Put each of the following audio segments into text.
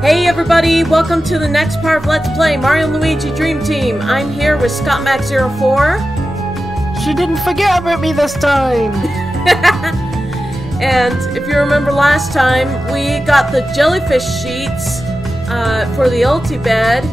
Hey everybody, welcome to the next part of Let's Play Mario Luigi Dream Team. I'm here with ScottMax04. She didn't forget about me this time! and if you remember last time, we got the jellyfish sheets uh, for the ulti bed,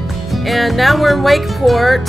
and now we're in Wakeport,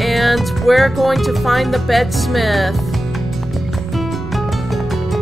and we're going to find the bedsmith.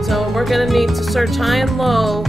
So we're gonna need to search high and low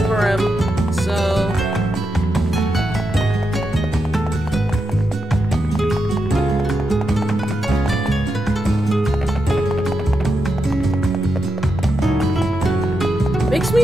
for him. So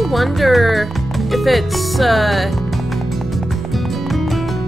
wonder if it's uh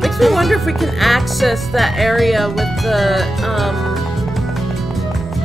makes me wonder if we can access that area with the um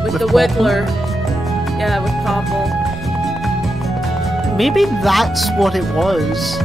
with, With the wiggler. Yeah, with Popple. Maybe that's what it was.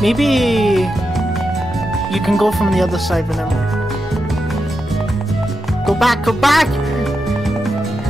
Maybe you can go from the other side, remember? Go back, go back!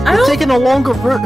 I You're taking a longer route.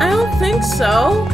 I don't think so.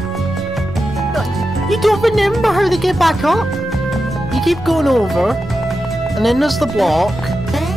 You don't remember how to get back up? You keep going over, and then there's the block.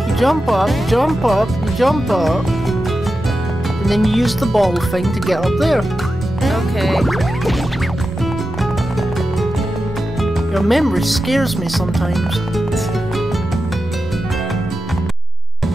You jump up, you jump up, you jump up, and then you use the ball thing to get up there. Okay. Your memory scares me sometimes.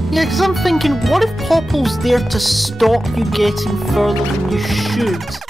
Yeah, because I'm thinking, what if Popple's there to stop you getting further than you should?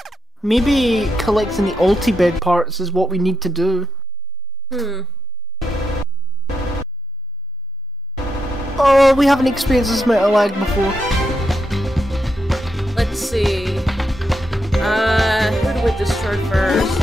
Maybe collecting the ulti bed parts is what we need to do. Hmm. Oh, we haven't experienced this amount of lag before. Let's see. Uh, who do we destroy first?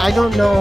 I don't know.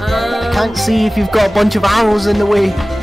Um, Can't see if you've got a bunch of arrows in the way.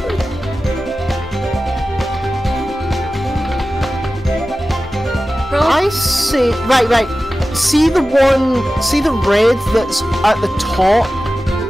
I see. Right, right. See the one. See the red that's at the top.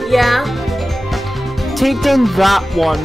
yeah. Take down that one.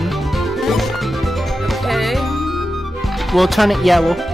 Okay. We'll turn it yellow.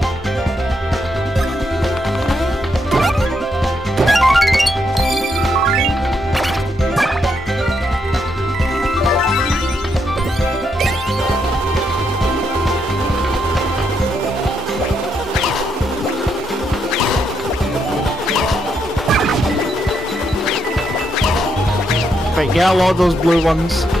Get a lot of those blue ones.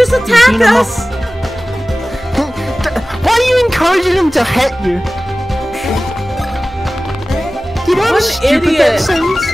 Just attack us! Why are you encouraging him to hit you? You know how What stupid idiot. that sounds?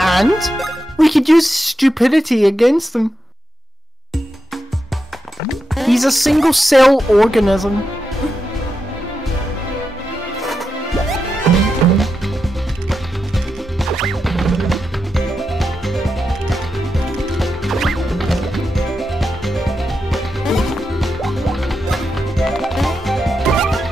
And we could use stupidity against him. He's a single cell organism.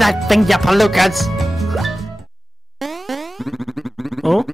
That thing, you palookas! Oh?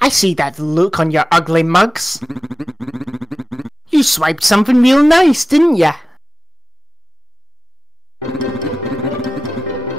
I see that look on your ugly mugs. You swiped something real nice, didn't ya?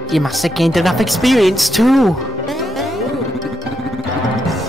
You must have gained enough experience too.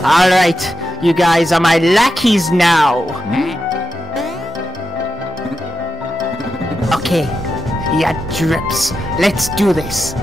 Alright, you guys are my lackeys now. Okay, ya drips. Let's do this.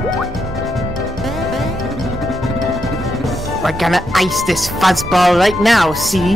We're gonna ice this fuzzball right now, see?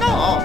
No.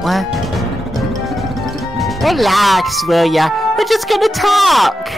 What? Relax, will ya? We're just gonna talk!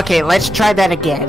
Okay, let's try that again.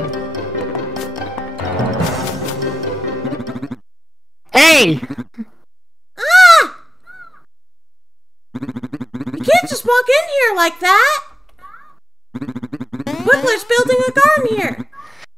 Hey! Ah! You can't just walk in here like that. Wiggler's building a garden here.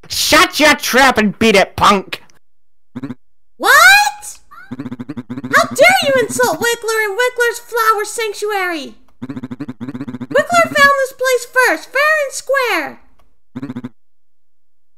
Shut your trap and beat it, punk! What? How dare you insult Wiggler and Wiggler's flower sanctuary? Wiggler found this place first, fair and square.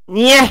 Yeah!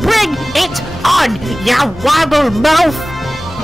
Bring it on, ya wobble mouth!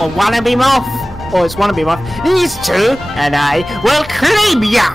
Or wannabe mouth! Or it's wannabe mouth. These two and I will claim ya!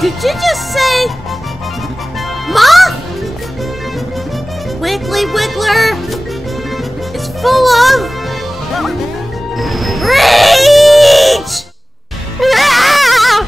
Did you just say moth? Wiggly Wiggler is full of rage. Ah!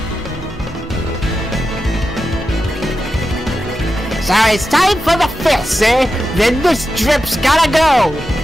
So it's time for the fists, eh? Then this drip's gotta go!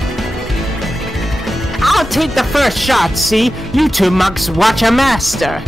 I'll take the first shot, see? You two mugs watch a master.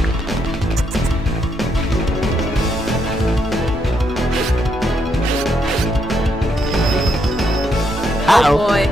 Oh Uh-oh. boy.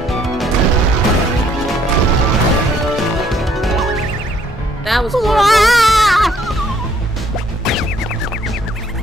That was horrible.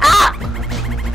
Ah!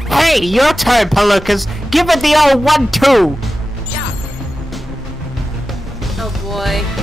Hey, your turn, Palookas. Give it the old one-two. Yeah. Oh boy.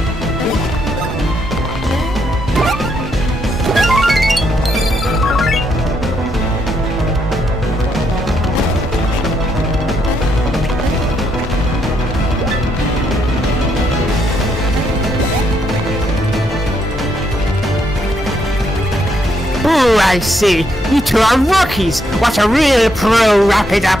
I see. You two are rookies. What a real pro. Wrap it up.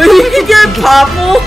you can get Popple.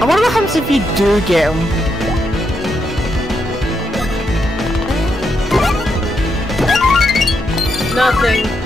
I wonder what happens if you do get him. Nothing.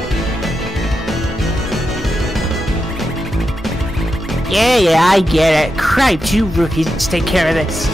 Yeah, yeah, I get it. Cripes, you rookies, let's take care of this.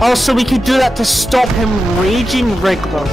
Also, we could do that to stop him raging Wiggler.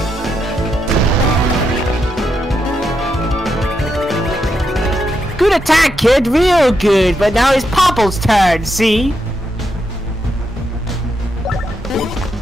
Good attack, kid, real good, but now it's Popple's turn, see?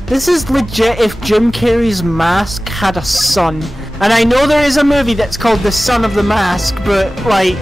This is legit if Jim Carrey's mask had a son. And I know there is a movie that's called The Son of the Mask, but, like,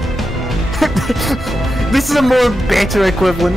this is a more better equivalent.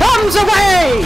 Bombs away!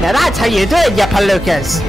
Now that's how you do it, you palookas!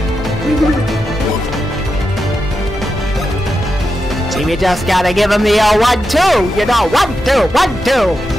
See, we just gotta give him the old one-two, you know, one-two, one-two! Nice.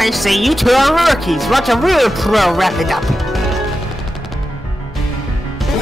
I say you two are rookies. Watch a real pro wrap it up.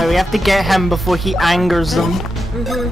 We have to get him before he angers them. Mm-hmm.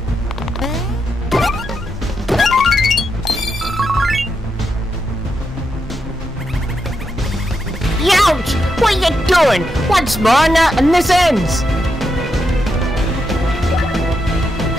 Youch! What are you doing? Once more now, and this ends!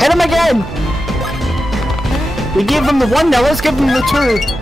Hit him again! We gave him the one now, let's give him the two.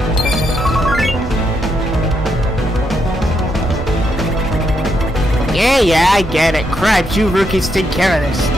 Yeah, yeah, I get it. Cripes, you rookies take care of this.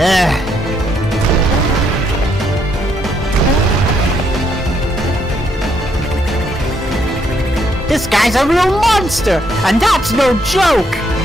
Ugh. This guy's a real monster, and that's no joke!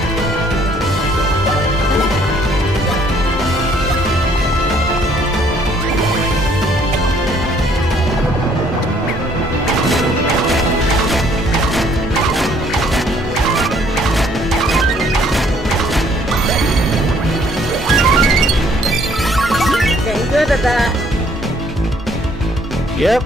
Yep.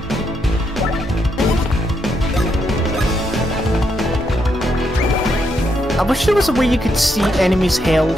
I wish there was a way you could see enemies' health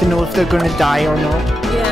to know if they're gonna die or not. Yeah.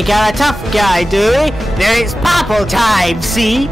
We got a tough guy, do we? Then it's Popple time, see?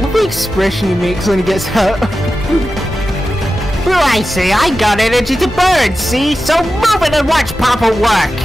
what the expression he makes when he gets hurt? well, I say, I got energy to burn, see? So move it and watch Popple work!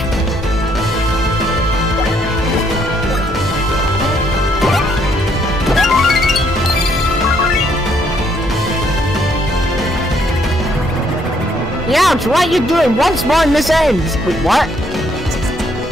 Youch, what are you doing? Once more and this ends! Wait, what?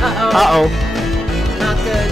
Uh-oh. Uh-oh. Not good.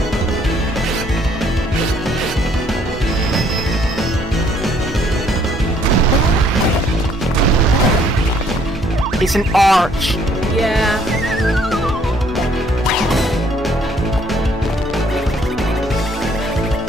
It's an arch. Yeah.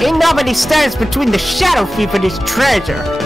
Ain't nobody stands between the Shadow Thief and his treasure.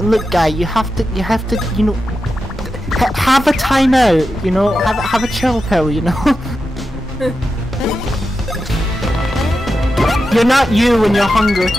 Look, guy, you have to, you have to, you know, ha have a timeout, you know, have, have a chill pill, you know. you're not you when you're hungry.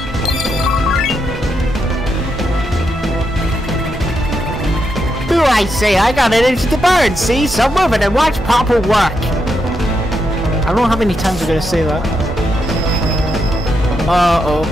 Who I say, I got it into the bird, see? So move it and watch Popple work. I don't know how many times I'm gonna say that. Uh oh.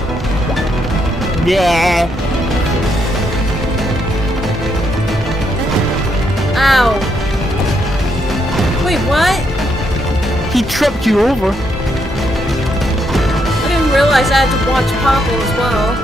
Yeah. Ow. Wait, what? He tripped you over. I didn't realize I had to watch Popple as well.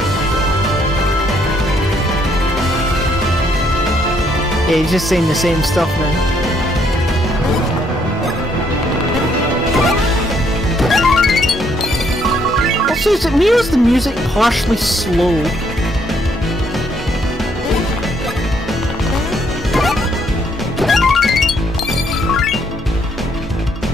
Yeah, he's just saying the same stuff, man. Also, is it me or is the music partially slow?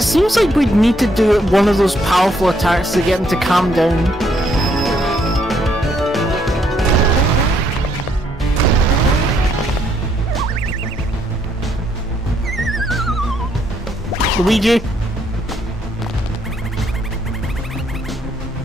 It seems like we'd need to do one of those powerful attacks to get him to calm down. Luigi?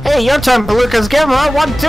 Hey, your turn, Lucas. Give him a one-two.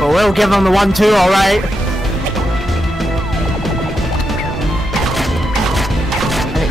Well, oh, we'll give him the one-two, alright.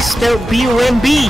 Spelled B-O-M-B.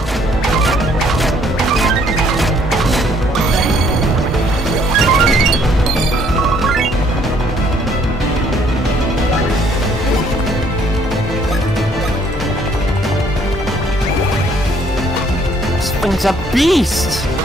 This thing's a beast!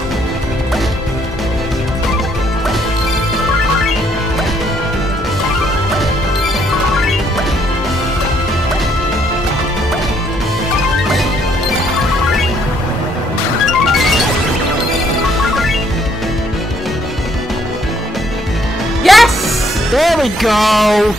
We go!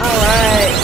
Alright.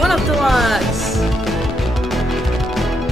One of deluxe.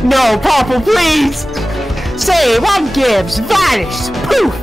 No, Papa, please! Say, what gives? Vanish! Poof!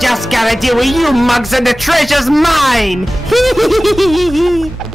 Just gotta deal with you mugs and the treasure's mine!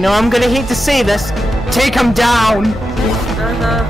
know I'm gonna hate to say this. Take him down! Uh-huh.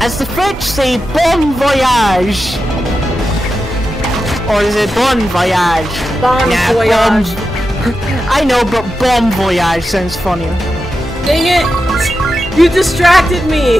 As the French say, bon voyage! Or is it bon voyage? Bon Nah, voyage. bon- I know, but bon voyage sounds funnier. Dang it! You distracted me!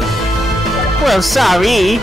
Well, sorry.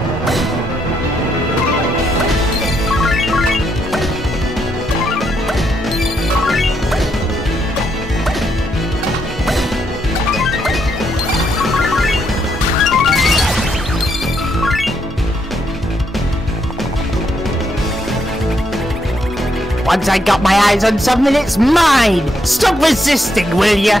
I got my eyes on something, it's mine! Stop resisting, will ya?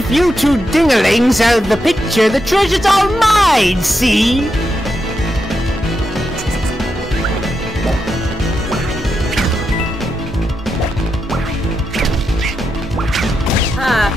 With you two dinglings out of the picture, the treasure's all mine, see? Ah.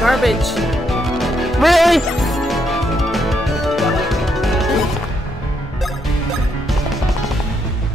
Garbage. Really?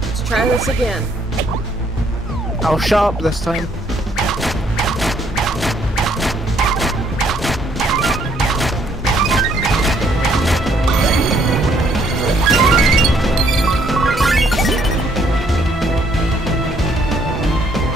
Let's try this again. I'll shut up this time.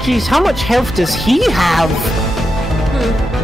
Jeez, how much health does he have? Do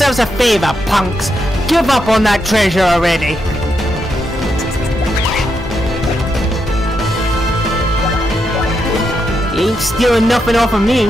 yourselves a favor, punks. Give up on that treasure already. You ain't stealing nothing off of me.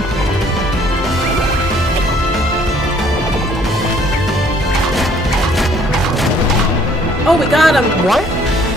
Oh, we got him! What?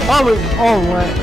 Oh, we- oh, what?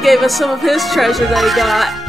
Gave us some of his treasure that he got.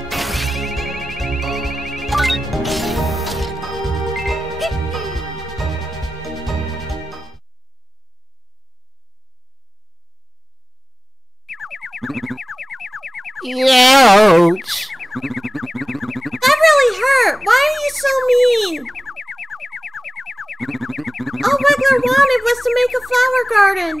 Flower garden.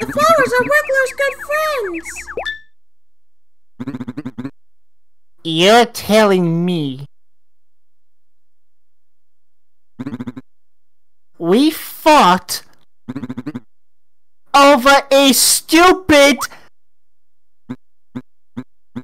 The flowers are Wiggler's good friends. You're telling me we fought over a stupid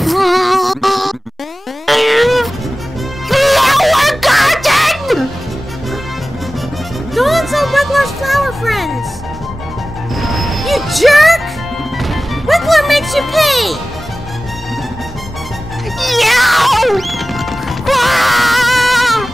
flower garden! Dawn's on Wiggler's flower friends! You jerk! Wiggler makes you pay! Yow! Ah!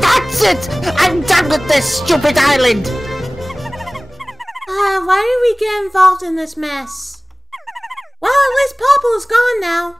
That's it! I'm done with this stupid island! Uh, why did we get involved in this mess? Well, at least Popple is gone now.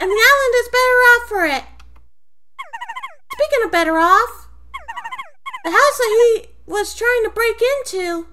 And the island is better off for it. Speaking of better off, the house that he was trying to break into,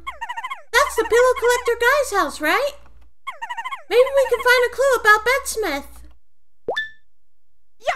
that's the pillow collector guy's house, right? Maybe we can find a clue about Bedsmith.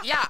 Yeah.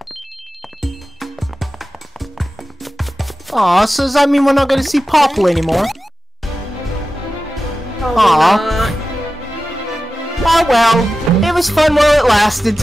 Aw, so does that mean we're not gonna see Popple anymore? Probably Aw. not. Oh well, it was fun while it lasted.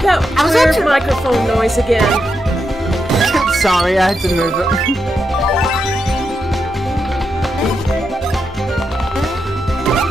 Make that I was weird actually- microphone noise again. Sorry, I had to move it.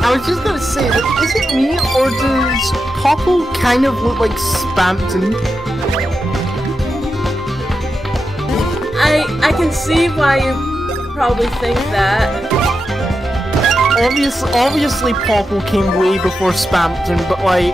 I was just gonna say, like, is it me or does Popple kind of look like Spamton? I I can see why you probably think that. Obvious, obviously, Popple came way before Spamton, but like,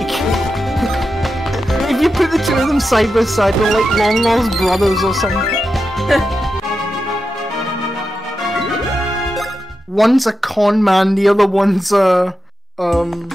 if you put the two of them side by side, they're like long lost brothers or something. one's a con man, the other one's a um.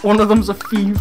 One of them's a thief.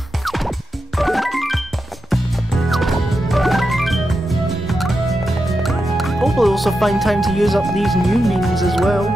Probably also find time to use up these new beans as well.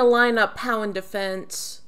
To line up POW and defense.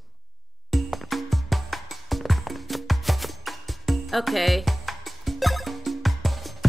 Okay.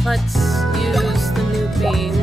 Let's use the new beans.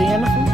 anything?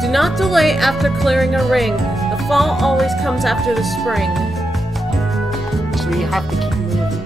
Do not delay after clearing a ring. The fall always comes after the spring. So you have to keep moving.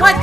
What?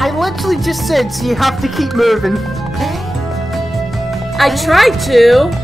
I literally just said so you have to keep moving. I tried to.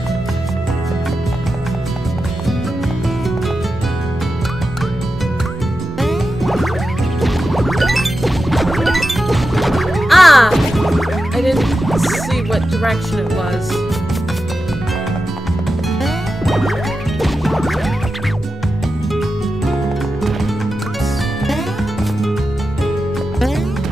Okay,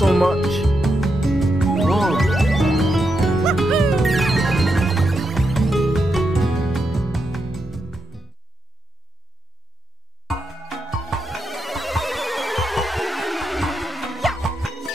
so much?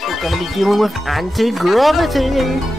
We're gonna be dealing with anti-gravity.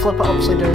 Flip it upside down.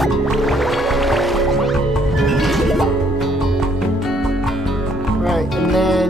Right, and then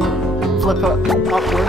flip it upward.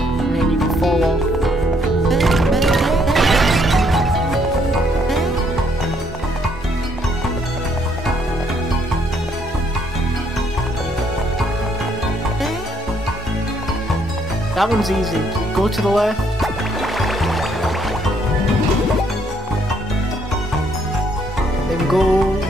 And then you can fall off. That one's easy. Go to the left.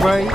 Right.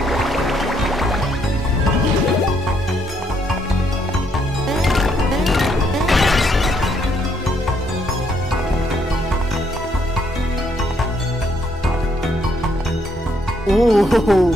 Ooh,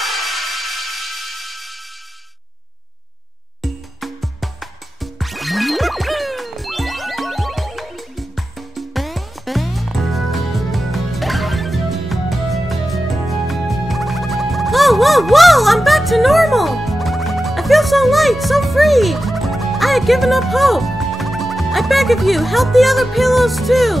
to normal! I feel so light, so free! I had given up hope! I beg of you, help the other pillows too!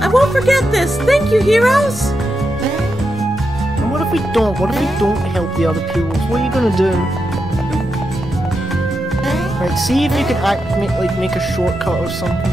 I won't forget this! Thank you, heroes! And what if we don't? What if we don't help the other pillows? What are you gonna do? Right, see if you can act, make, like make a shortcut or something.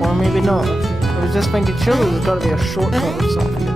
Or maybe not. I was just thinking, surely there's gotta be a shortcut or something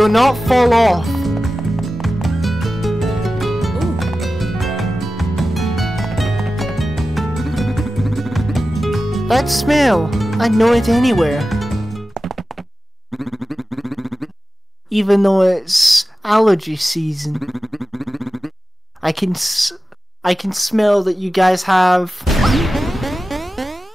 do not fall off. That smell, I know it anywhere. Even though it's allergy season. I can s- I can smell that you guys have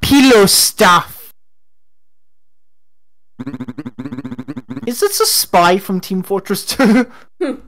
pillow stuff. Is this a spy from Team Fortress 2?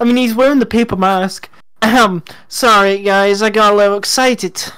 I mean, he's wearing the paper mask. Ahem. Sorry, guys, I got a little excited. So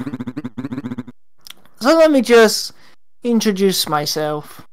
let me just introduce myself.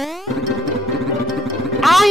I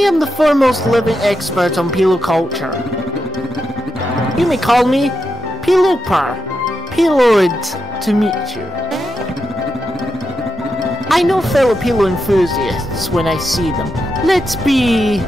am the foremost living expert on pillow culture. You may call me Pi'illoper. Piloid to meet you. I know fellow pillow enthusiasts when I see them. Let's be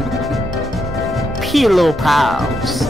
pillow pals.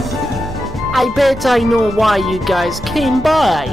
I bet I know why you guys came by.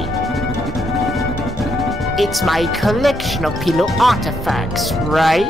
It's my collection of pillow artifacts, right?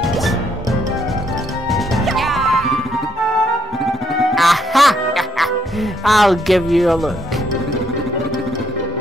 Aha! I'll give you a look.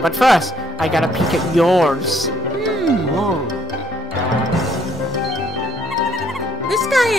But first, I gotta peek at yours.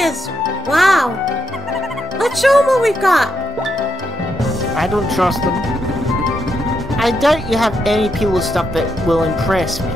Is. Wow. Let's show them what we've got. I don't trust them. I doubt you have any pillow stuff that will impress me.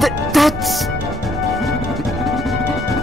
Th- that's...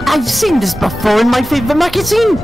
I've seen this before in my favorite magazine!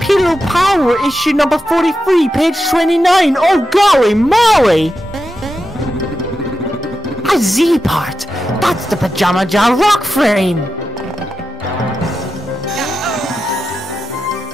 Pillow Power, issue number 43, page 29! Oh golly moly! A Z part! That's the Pajama Jar rock frame!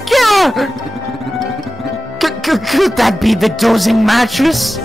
Yeah! C- could that be the dozing mattress?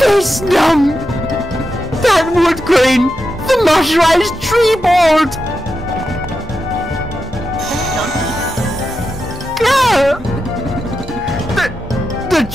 Face numb! That wood grain! The moisturized tree board!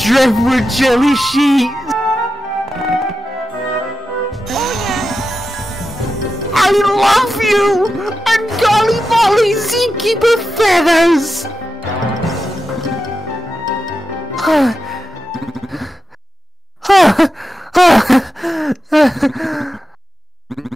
The driftwood jelly sheet! Oh, I love you! And golly molly zookeeper feathers!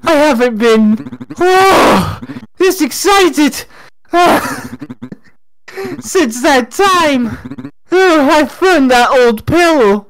I haven't been oh, this excited since that time. Oh, I found that old pillow.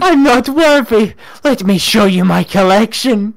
I'm not worthy. Let me show you my collection.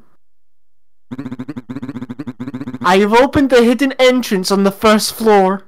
I have opened the hidden entrance on the first floor.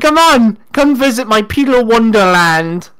Come on, come visit my pillow wonderland.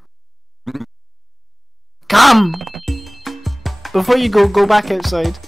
Come! Before you go, go back outside.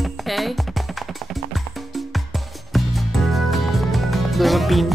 Okay. There's a beam.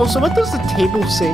Also, what does the table say?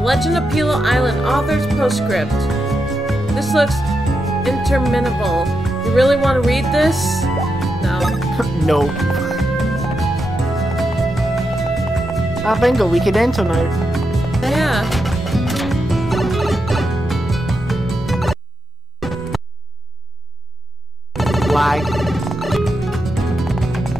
Legend of Pi'illo Island author's postscript. This looks interminable. You really want to read this? No. no. Ah, bingo, we can enter now. Yeah.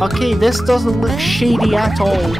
Okay, this doesn't look shady at all.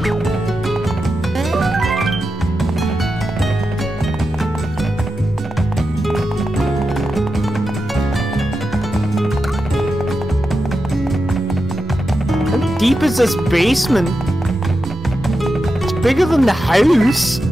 How deep is this basement? It's bigger than the house.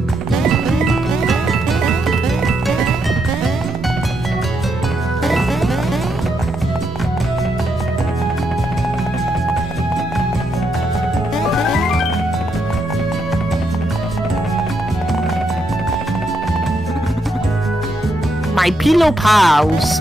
My pillow pals.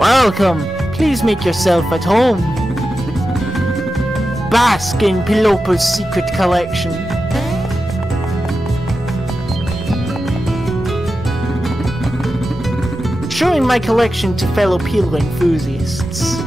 Welcome. Please make yourself at home. Bask in Pi'illoper's secret collection. Showing my collection to fellow pillow enthusiasts.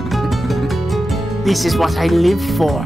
This is what I live for.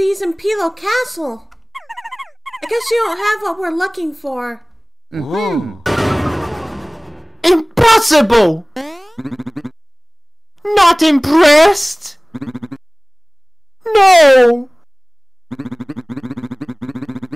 These in Pi'illo Castle. I guess you don't have what we're looking for. Mm-hmm. Impossible! Not impressed? No!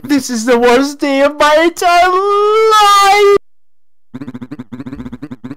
This is the worst day of my entire life!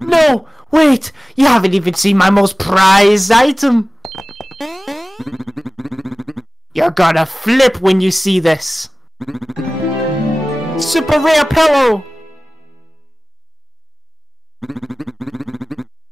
No, wait, you haven't even seen my most prized item. You're gonna flip when you see this. Super rare pillow!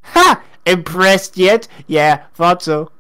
Ha! Impressed yet? Yeah, thought so.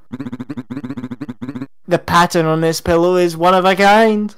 The pattern on this pillow is one of a kind.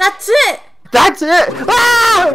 That's it! That's it! Ah!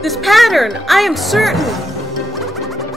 This pattern, I am certain.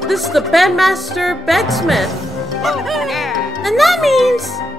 This is the bedmaster bedsmith. And that means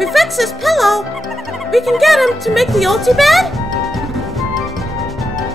we fix this pillow, we can get him to make the Ultibed?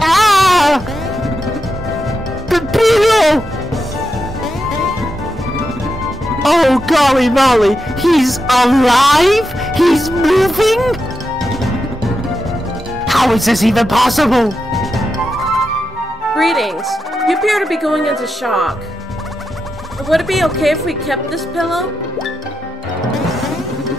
Ah! The pillow! Oh, golly molly, he's alive? He's moving? How is this even possible? Greetings. You appear to be going into shock. Would it be okay if we kept this pillow?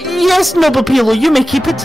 Yes, noble pillow, you may keep it.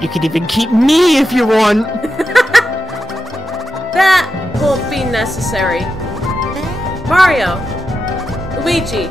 You can even keep me if you want. That won't be necessary. Mario! Luigi!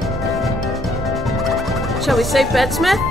Shall we save Bedsmith?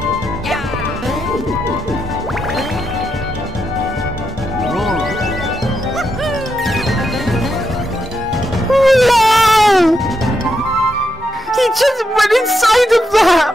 Just went inside of that!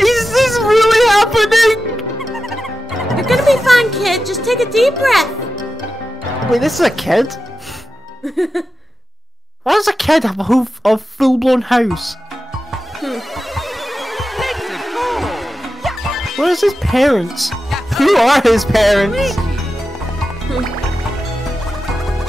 Is this really happening? You're gonna be fine, kid. Just take a deep breath. Wait, this is a kid? Why does a kid have a, whole, a full-blown house? Where's his parents? Who are his parents?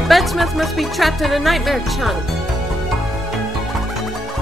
Bedsmith must be trapped in a nightmare chunk.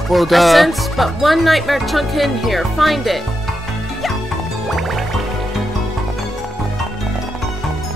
Well, I sense but one nightmare chunk in here. Find it.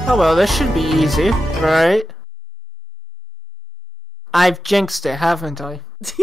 Oh well, this should be easy, right? I've jinxed it, haven't I?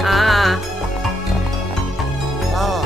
ah. Oh.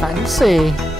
Fancy.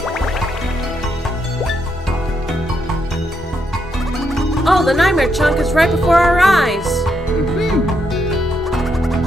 Oh, the nightmare chunk is right before our eyes. Hmm,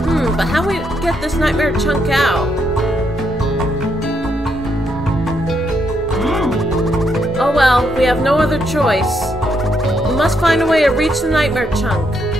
Hmm, but how do we get this nightmare chunk out? Oh well, we have no other choice. We must find a way to reach the nightmare chunk.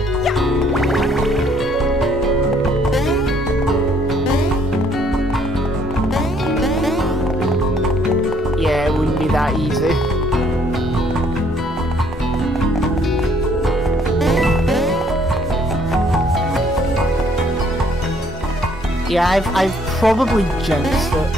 Yeah, I've I've probably jinxed it.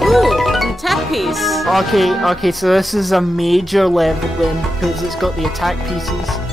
Ooh, attack piece. Okay, okay, so this is a major level then, because it's got the attack pieces.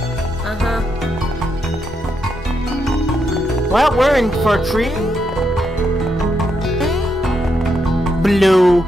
Well, we're in for a treat. Blue.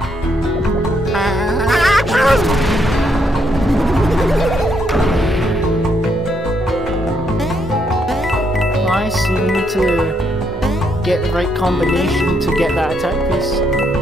I seem to get the right combination to get that attack piece.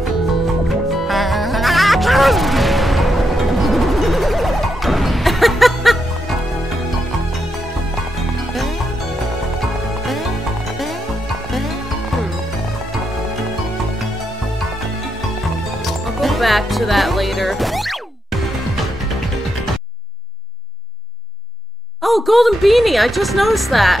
I just noticed that.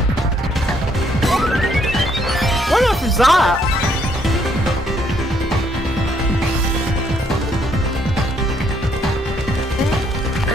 What earth is that?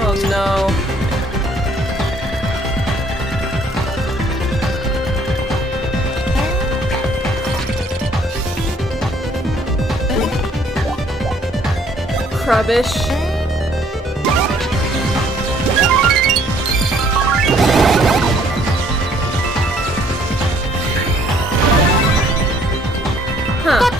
Oh no. Crubbish.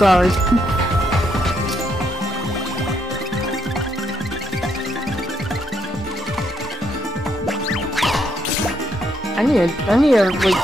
Sorry. I need a, I need a, like,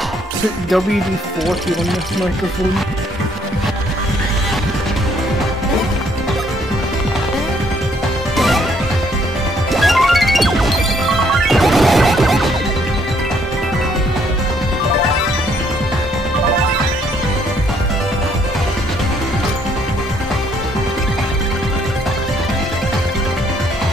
WD-40 on this microphone.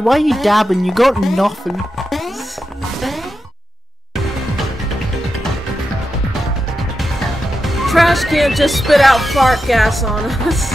Why are you dabbing? You got nothing. Trash can just spit out fart gas on us.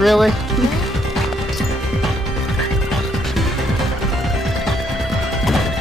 Really?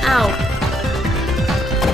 Ow.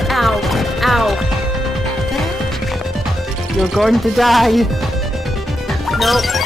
Ow. Ow. You're going to die. Nope.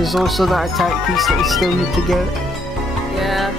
There's also that attack piece that we still need to get. Yeah.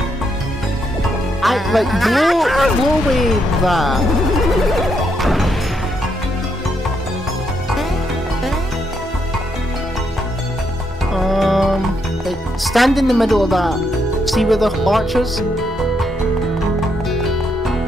I like blow blow away that. Um, like, stand in the middle of that. See where the arch is?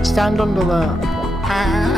Stand under that. Uh-huh.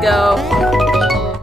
There we go.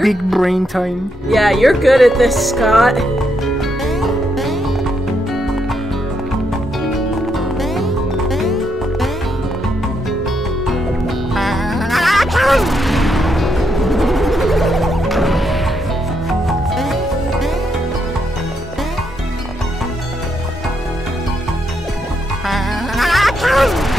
Big brain time. Yeah, you're good at this, Scott.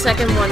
Second one.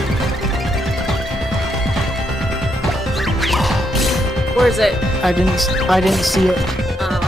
Where is it? I didn't. I didn't see it. Uh,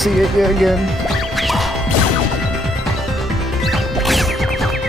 see it yet again.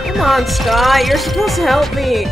Come on, Scott. You're supposed to help me.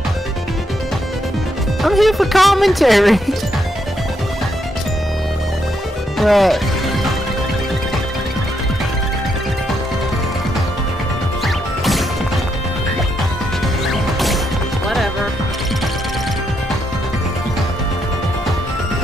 I'm here for commentary. right.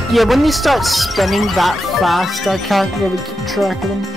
Yeah, when they start spinning that fast, I can't really keep track of them.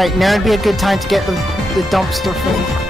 Right, now would be a good time to get the, the dumpster thing.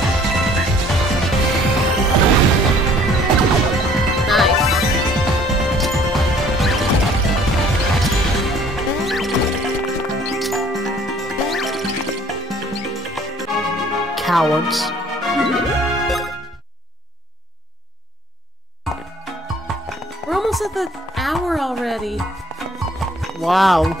Wow.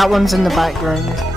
That one's in the background.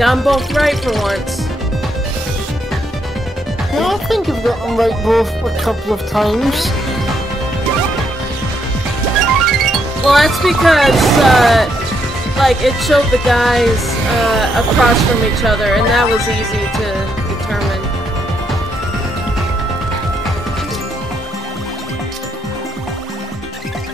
Okay, got them both right for once. Yeah, I think I've gotten right both a couple of times. Well, that's because, uh, like, it showed the guys uh, across from each other, and that was easy to determine.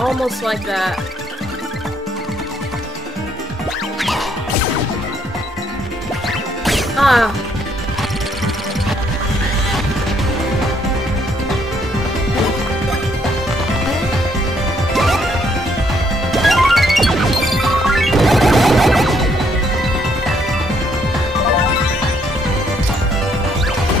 Almost like that. Ah.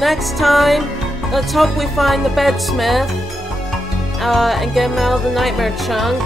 Next time, let's hope we find the bedsmith uh, and get him out of the nightmare chunk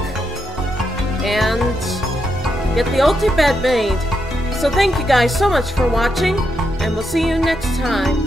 and get the Ultibed made. So thank you guys so much for watching, and we'll see you next time.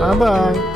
Bye bye.